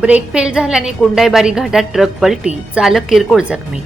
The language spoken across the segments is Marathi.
ब्रेक फेल झाल्याने कुंडाईबारी घाटात ट्रक पलटी चालक किरकोळ जखमी.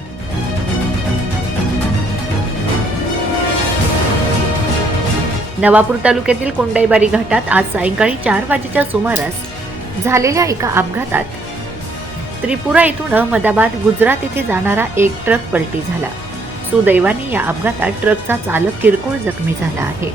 नवापूर तालुक्यातील कोंडाईबारी घाटात आज सायंकाळी चार वाजेच्या सुमारास झालेल्या एका अपघातात त्रिपुरा इथून अहमदाबाद गुजरात येथे जाणारा एक ट्रक पलटी झाला. सुदैवाने या अपघातात ट्रकचा चालक किरकोळ जखमी झाला आहे.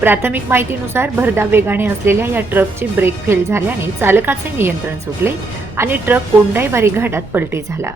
प्राथमिक माहितीनुसार भरधाव वेगाने असलेल्या या ट्रकचे ब्रेक फेल झाल्याने चालकाचे नियंत्रण सुटले आणि ट्रक कोंडाईबारी घाटात पलटी झाला.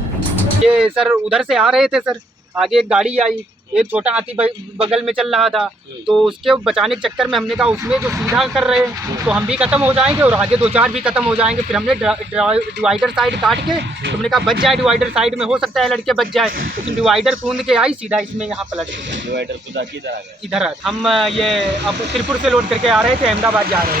ये सर उधर से आ रहे थे सर. आगे एक गाड़ी आई. एक छोटा हाथी बगल में चल रहा था। तो उसके बचाने के चक्कर में हमने कहा उसमें जो सीधा कर रहे हैं तो हम भी खत्म हो जाएँगे और आगे दो चार भी खत्म हो जाएँगे। फिर हमने ड्रा- ड्रा- डिवाइडर साइड काट के तो हमने कहा बच जाए डिवाइडर साइड में हो सकता है लड़के बच जाए। लेकिन डिवाइडर कूद के आई सीधा इसमें यहाँ पलट गया। डिवाइडर खुदा की तरह इधर हम ये अब त्रिपुर से लोड करके आ रहे थे अहमदाबाद जा रहे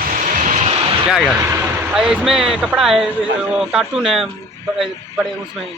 थे। क्या है अ, इसमें कपड़ा है वो कार्टून है बड़े बड़े उसमें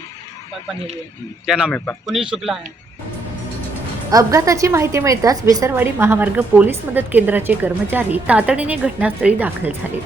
बने हुए क्या नाम है पुनीत शुक्ला है। अपघाताची माहिती मिळताच विसरवाडी महामार्ग पोलीस मदत केंद्राचे कर्मचारी तातडीने घटनास्थळी दाखल झाले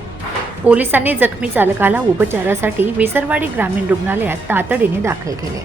पोलिसांनी जखमी चालकाला उपचारासाठी विसरवाडी ग्रामीण रुग्णालयात तातडीने दाखल केले.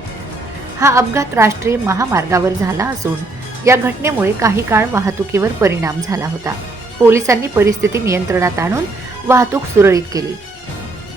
हा अपघात राष्ट्रीय महामार्गावर झाला असून या घटनेमुळे काही काळ वाहतुकीवर परिणाम झाला होता. पोलिसांनी परिस्थिती नियंत्रणात आणून वाहतूक सुरळीत केली.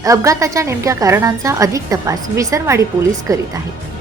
अपघाताच्या नेमक्या कारणांचा अधिक तपास विसरवाडी पोलीस करीत आहेत.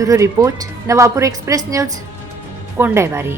Bureau report Navapur express news कोंडायवारी